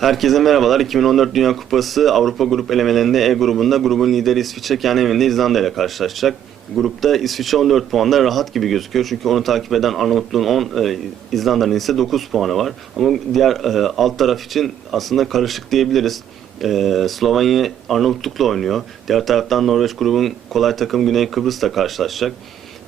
Herkese merhabalar. 2014 Dünya Kupası Avrupa Grup elemelerinde E grubunda grubun lideri İsviçre kendi evinde İzlanda ile karşılaşacak. Grupta İsviçre 14 puanda rahat gibi gözüküyor. Çünkü onu takip eden Arnavutluğun 10, e, İzlanda'nın ise 9 puanı var. Ama diğer e, alt taraf için aslında karışık diyebiliriz. E, Slovenya Arnavutluk'la oynuyor. Diğer taraftan Norveç grubun kolay takım Güney Kıbrıs'la karşılaşacak.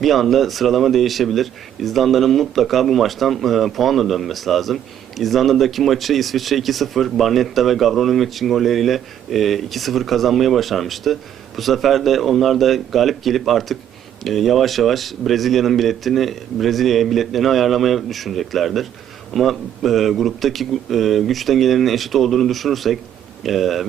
Bir anda sıralama değişebilir. İzlanda'nın mutlaka bu maçtan e, puanla dönmesi lazım. İzlanda'daki maçı İsviçre 2-0, Barnetta ve Gavronovic'in golleriyle e, 2-0 kazanmayı başarmıştı. Bu sefer de onlar da galip gelip artık e, yavaş yavaş Brezilya'nın biletini Brezilya'ya biletlerini ayarlamaya düşüneceklerdir. Ama e, gruptaki e, güç dengelerinin eşit olduğunu düşünürsek e,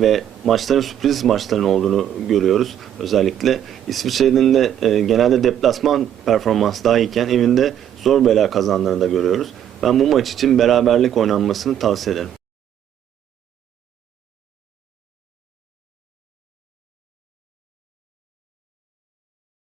ve maçların sürpriz maçların olduğunu görüyoruz. Özellikle İsviçre'nin de e, genelde deplasman performans daha iyiken evinde zor bela kazandığını da görüyoruz. Ben bu maç için beraberlik oynanmasını tavsiye ederim.